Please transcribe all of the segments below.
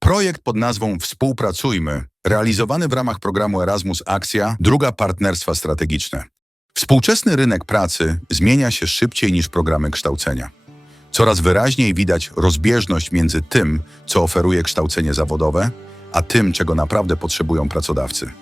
Projekt pod nazwą Współpracujmy, realizowany w ramach programu Erasmus Akcja, druga partnerstwa strategiczne. Współczesny rynek pracy zmienia się szybciej niż programy kształcenia. Coraz wyraźniej widać rozbieżność między tym, co oferuje kształcenie zawodowe, a tym, czego naprawdę potrzebują pracodawcy.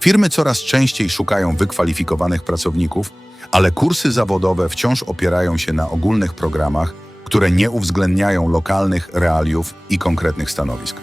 Firmy coraz częściej szukają wykwalifikowanych pracowników, ale kursy zawodowe wciąż opierają się na ogólnych programach, które nie uwzględniają lokalnych realiów i konkretnych stanowisk.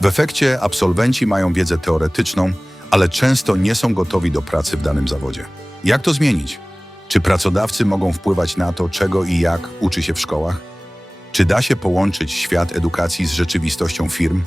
W efekcie absolwenci mają wiedzę teoretyczną, ale często nie są gotowi do pracy w danym zawodzie. Jak to zmienić? Czy pracodawcy mogą wpływać na to, czego i jak uczy się w szkołach? Czy da się połączyć świat edukacji z rzeczywistością firm?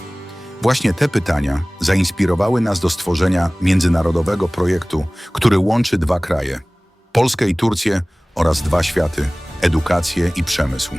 Właśnie te pytania zainspirowały nas do stworzenia międzynarodowego projektu, który łączy dwa kraje Polskę i Turcję oraz dwa światy edukację i przemysł,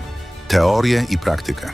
teorię i praktykę.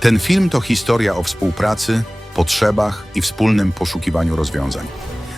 Ten film to historia o współpracy, potrzebach i wspólnym poszukiwaniu rozwiązań.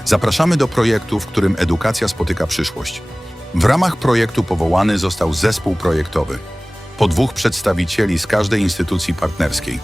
Zapraszamy do projektu, w którym edukacja spotyka przyszłość. W ramach projektu powołany został zespół projektowy. Po dwóch przedstawicieli z każdej instytucji partnerskiej.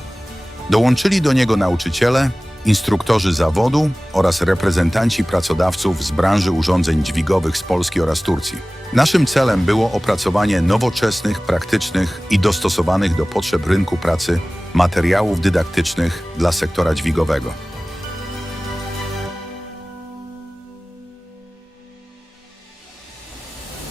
Dołączyli do niego nauczyciele, instruktorzy zawodu oraz reprezentanci pracodawców z branży urządzeń dźwigowych z Polski oraz Turcji. Naszym celem było opracowanie nowoczesnych, praktycznych i dostosowanych do potrzeb rynku pracy materiałów dydaktycznych dla sektora dźwigowego.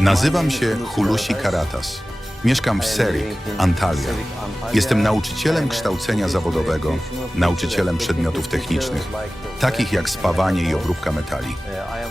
Nazywam się Hulusi Karatas. Mieszkam w Serik, Antalya. Jestem nauczycielem kształcenia zawodowego, nauczycielem przedmiotów technicznych, takich jak spawanie i obróbka metali.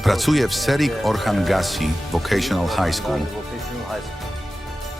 Pracuję w Serik Orhan Gassi Vocational High School.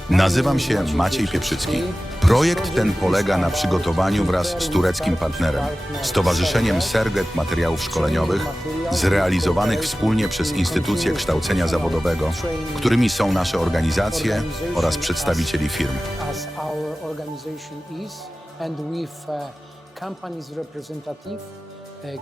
Nazywam się Maciej Pieprzycki. Projekt ten polega na przygotowaniu wraz z tureckim partnerem, Stowarzyszeniem Serget Materiałów Szkoleniowych, zrealizowanych wspólnie przez instytucje kształcenia zawodowego, którymi są nasze organizacje oraz przedstawicieli firm. and with uh, companies representative,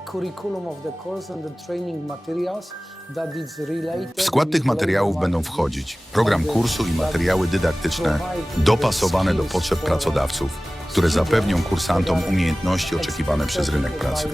curriculum of the course and the training materials that is related. W skład tych materiałów będą wchodzić program kursu i materiały dydaktyczne dopasowane do potrzeb pracodawców, które zapewnią kursantom umiejętności oczekiwane przez rynek pracy.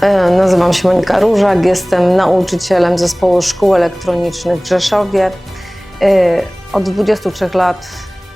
E, Nazywam się Monika Różak, jestem nauczycielem zespołu szkół elektronicznych w Rzeszowie. E, Od 23 lat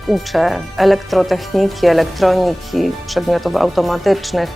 uczę elektrotechniki, elektroniki, przedmiotów automatycznych.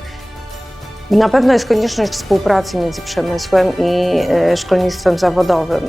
Na pewno jest konieczność współpracy między przemysłem i e, szkolnictwem zawodowym.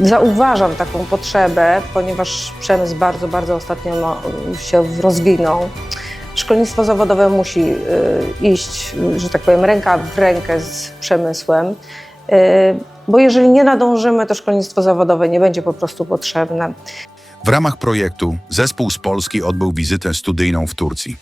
Zauważam taką potrzebę, ponieważ przemysł bardzo, bardzo ostatnio no, się rozwinął. Szkolnictwo zawodowe musi y, iść, że tak powiem, ręka w rękę z przemysłem, y, bo jeżeli nie nadążymy, to szkolnictwo zawodowe nie będzie po prostu potrzebne. W ramach projektu zespół z Polski odbył wizytę studyjną w Turcji.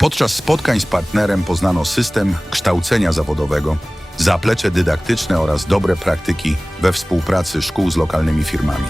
Podczas spotkań z partnerem poznano system kształcenia zawodowego, zaplecze dydaktyczne oraz dobre praktyki we współpracy szkół z lokalnymi firmami.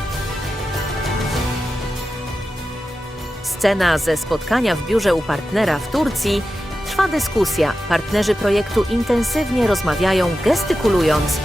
Scena ze spotkania w biurze u partnera w Turcji. Trwa dyskusja. Partnerzy projektu intensywnie rozmawiają, gestykulując.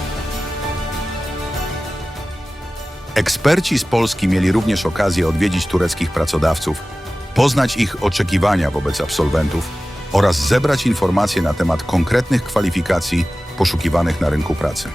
Eksperci z Polski mieli również okazję odwiedzić tureckich pracodawców, poznać ich oczekiwania wobec absolwentów oraz zebrać informacje na temat konkretnych kwalifikacji poszukiwanych na rynku pracy.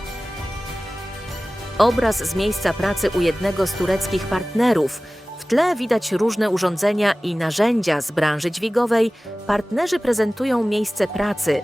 Obraz z miejsca pracy u jednego z tureckich partnerów. W tle widać różne urządzenia i narzędzia z branży dźwigowej. Partnerzy prezentują miejsce pracy.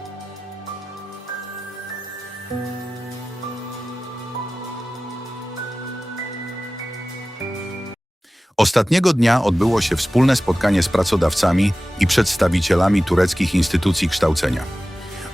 Ostatniego dnia odbyło się wspólne spotkanie z pracodawcami i przedstawicielami tureckich instytucji kształcenia.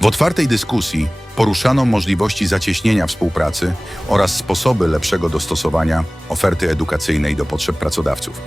W otwartej dyskusji poruszano możliwości zacieśnienia współpracy oraz sposoby lepszego dostosowania oferty edukacyjnej do potrzeb pracodawców.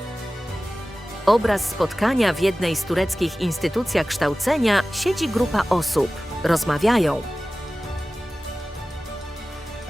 Obraz spotkania w jednej z tureckich instytucjach kształcenia siedzi grupa osób. Rozmawiają.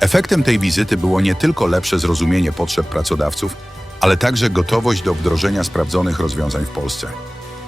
Efektem tej wizyty było nie tylko lepsze zrozumienie potrzeb pracodawców, ale także gotowość do wdrożenia sprawdzonych rozwiązań w Polsce.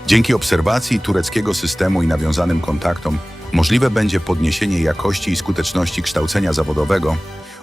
Dzięki obserwacji tureckiego systemu i nawiązanym kontaktom możliwe będzie podniesienie jakości i skuteczności kształcenia zawodowego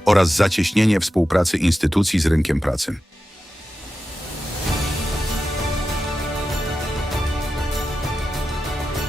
oraz zacieśnienie współpracy instytucji z rynkiem pracy.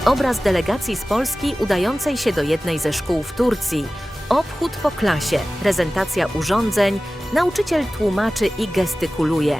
Obraz delegacji z Polski udającej się do jednej ze szkół w Turcji Obchód po klasie, prezentacja urządzeń, nauczyciel tłumaczy i gestykuluje.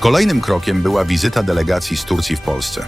Kolejnym krokiem była wizyta delegacji z Turcji w Polsce.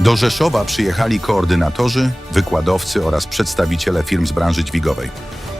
Do Rzeszowa przyjechali koordynatorzy, wykładowcy oraz przedstawiciele firm z branży dźwigowej.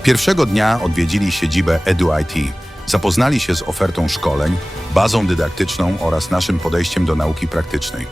Pierwszego dnia odwiedzili siedzibę EduIT, zapoznali się z ofertą szkoleń, bazą dydaktyczną oraz naszym podejściem do nauki praktycznej.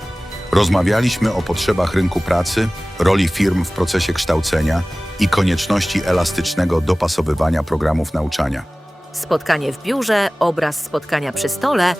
Rozmawialiśmy o potrzebach rynku pracy, roli firm w procesie kształcenia i konieczności elastycznego dopasowywania programów nauczania. Spotkanie w biurze, obraz spotkania przy stole,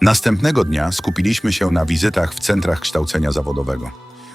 Następnego dnia skupiliśmy się na wizytach w centrach kształcenia zawodowego.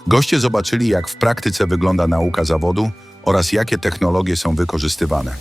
Goście zobaczyli, jak w praktyce wygląda nauka zawodu oraz jakie technologie są wykorzystywane.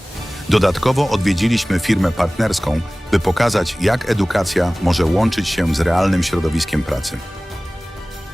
Dodatkowo odwiedziliśmy firmę partnerską, by pokazać, jak edukacja może łączyć się z realnym środowiskiem pracy.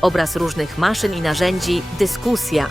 Obraz różnych maszyn i narzędzi, dyskusja.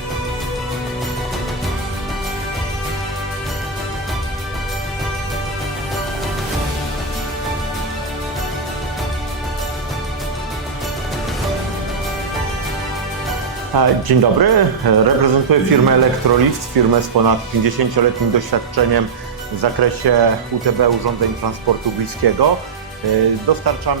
Dzień dobry, reprezentuję firmę Electrolift, firmę z ponad 50-letnim doświadczeniem w zakresie UTB urządzeń transportu bliskiego. Y, Dostarczamy,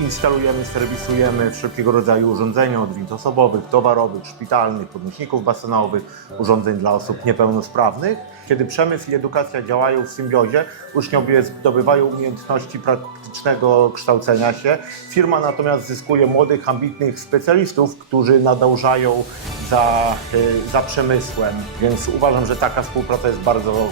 instalujemy, serwisujemy wszelkiego rodzaju urządzenia od wind osobowych, towarowych, szpitalnych, podnośników basenowych, urządzeń dla osób niepełnosprawnych. Kiedy przemysł i edukacja działają w symbiozie, uczniowie zdobywają umiejętności praktycznego kształcenia się. Firma natomiast zyskuje młodych, ambitnych specjalistów, którzy nadążają za, y, za przemysłem. Więc uważam, że taka współpraca jest bardzo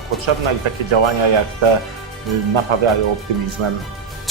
potrzebna i takie działania jak te y, napawają optymizmem.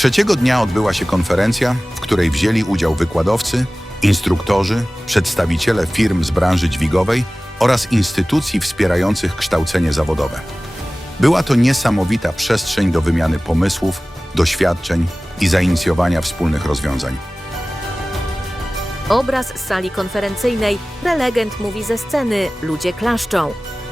Trzeciego dnia odbyła się konferencja, w której wzięli udział wykładowcy, instruktorzy, przedstawiciele firm z branży dźwigowej oraz instytucji wspierających kształcenie zawodowe. Była to niesamowita przestrzeń do wymiany pomysłów, doświadczeń i zainicjowania wspólnych rozwiązań. Obraz z sali konferencyjnej, prelegent mówi ze sceny, ludzie klaszczą.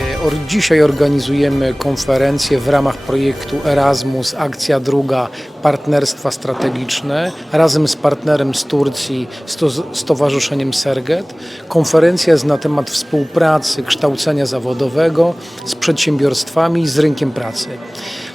E, Dzisiaj organizujemy konferencję w ramach projektu Erasmus, akcja druga, partnerstwa strategiczne, razem z partnerem z Turcji, sto- Stowarzyszeniem Serget. Konferencja jest na temat współpracy, kształcenia zawodowego z przedsiębiorstwami i z rynkiem pracy.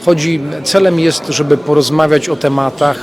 Chodzi, celem jest, żeby porozmawiać o tematach,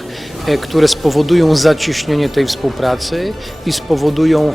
e, które spowodują zacieśnienie tej współpracy i spowodują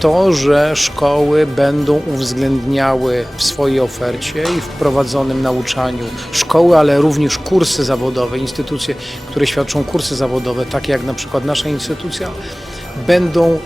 to, że szkoły będą uwzględniały w swojej ofercie i w prowadzonym nauczaniu szkoły, ale również kursy zawodowe, instytucje, które świadczą kursy zawodowe, takie jak na przykład nasza instytucja, będą e,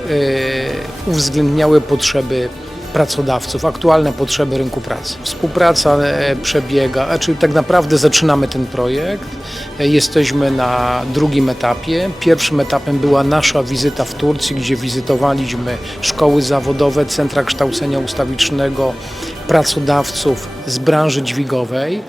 uwzględniały potrzeby pracodawców, aktualne potrzeby rynku pracy. Współpraca e, przebiega, czyli tak naprawdę zaczynamy ten projekt. E, Jesteśmy na drugim etapie. Pierwszym etapem była nasza wizyta w Turcji, gdzie wizytowaliśmy szkoły zawodowe, centra kształcenia ustawicznego, pracodawców z branży dźwigowej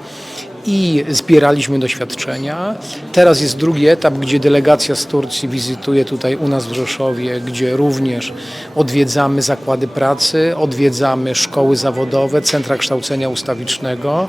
i zbieraliśmy doświadczenia. Teraz jest drugi etap, gdzie delegacja z Turcji wizytuje tutaj u nas w Rzeszowie, gdzie również odwiedzamy zakłady pracy, odwiedzamy szkoły zawodowe, centra kształcenia ustawicznego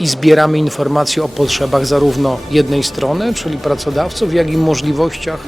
i zbieramy informacje o potrzebach zarówno jednej strony, czyli pracodawców, jak i możliwościach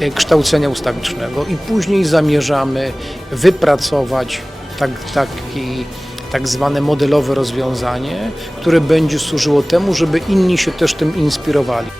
e, kształcenia ustawicznego. I później zamierzamy wypracować tak, taki tak zwane modelowe rozwiązanie, które będzie służyło temu, żeby inni się też tym inspirowali.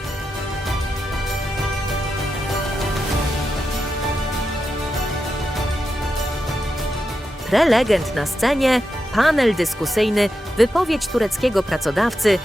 Prelegent na scenie, panel dyskusyjny, wypowiedź tureckiego pracodawcy,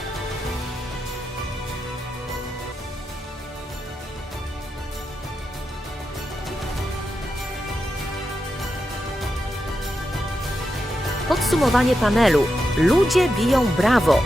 podsumowanie panelu. Ludzie biją brawo.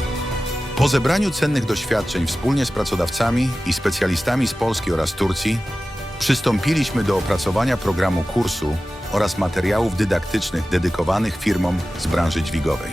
Po zebraniu cennych doświadczeń wspólnie z pracodawcami i specjalistami z Polski oraz Turcji, przystąpiliśmy do opracowania programu kursu oraz materiałów dydaktycznych dedykowanych firmom z branży dźwigowej.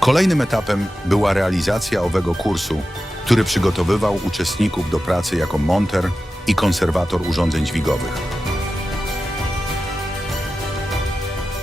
Kolejnym etapem była realizacja owego kursu, który przygotowywał uczestników do pracy jako monter i konserwator urządzeń dźwigowych.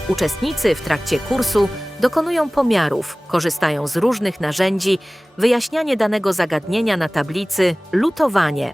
Uczestnicy w trakcie kursu Dokonują pomiarów, korzystają z różnych narzędzi, wyjaśnianie danego zagadnienia na tablicy, lutowanie.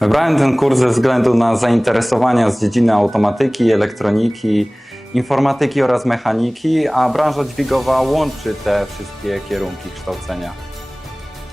Wybrałem ten kurs ze względu na zainteresowania z dziedziny automatyki, elektroniki, informatyki oraz mechaniki, a branża dźwigowa łączy te wszystkie kierunki kształcenia.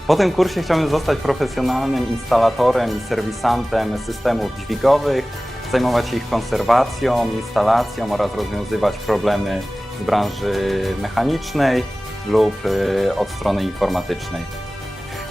Po tym kursie chciałbym zostać profesjonalnym instalatorem i serwisantem systemów dźwigowych, zajmować się ich konserwacją, instalacją oraz rozwiązywać problemy z branży mechanicznej lub y, od strony informatycznej.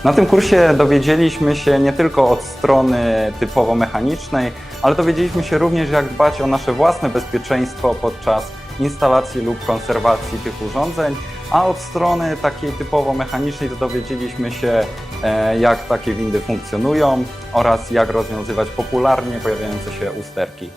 Na tym kursie dowiedzieliśmy się nie tylko od strony typowo mechanicznej, ale dowiedzieliśmy się również, jak dbać o nasze własne bezpieczeństwo podczas instalacji lub konserwacji tych urządzeń, a od strony takiej typowo mechanicznej to dowiedzieliśmy się, e, jak takie windy funkcjonują oraz jak rozwiązywać popularnie pojawiające się usterki.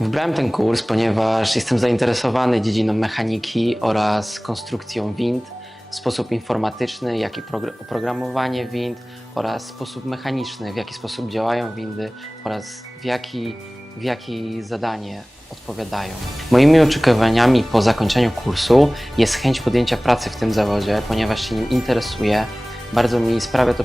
Wybrałem ten kurs, ponieważ jestem zainteresowany dziedziną mechaniki oraz konstrukcją wind sposób informatyczny, jak i progr- oprogramowanie wind oraz sposób mechaniczny, w jaki sposób działają windy oraz w jaki, w jaki zadanie odpowiadają. Moimi oczekiwaniami po zakończeniu kursu jest chęć podjęcia pracy w tym zawodzie, ponieważ się nim interesuję. Bardzo mi sprawia to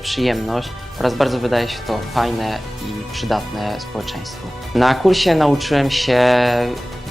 przyjemność oraz bardzo wydaje się to fajne i przydatne społeczeństwu. Na kursie nauczyłem się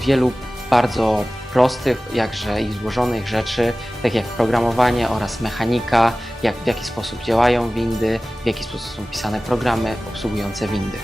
wielu bardzo prostych, jakże i złożonych rzeczy, tak jak programowanie oraz mechanika, jak, w jaki sposób działają windy, w jaki sposób są pisane programy obsługujące windy.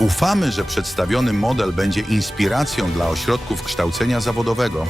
Ufamy, że przedstawiony model będzie inspiracją dla ośrodków kształcenia zawodowego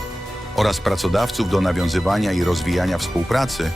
oraz pracodawców do nawiązywania i rozwijania współpracy,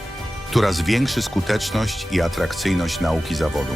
która zwiększy skuteczność i atrakcyjność nauki zawodu.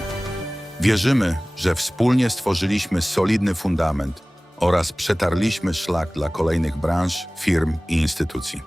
Wierzymy, że wspólnie stworzyliśmy solidny fundament oraz przetarliśmy szlak dla kolejnych branż, firm i instytucji.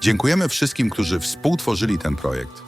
Dziękujemy wszystkim, którzy współtworzyli ten projekt.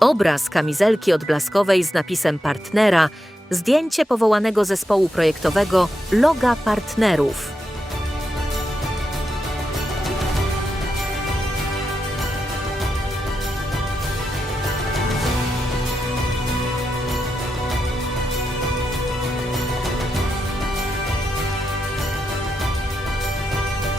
Obraz kamizelki odblaskowej z napisem partnera, zdjęcie powołanego zespołu projektowego, loga partnerów.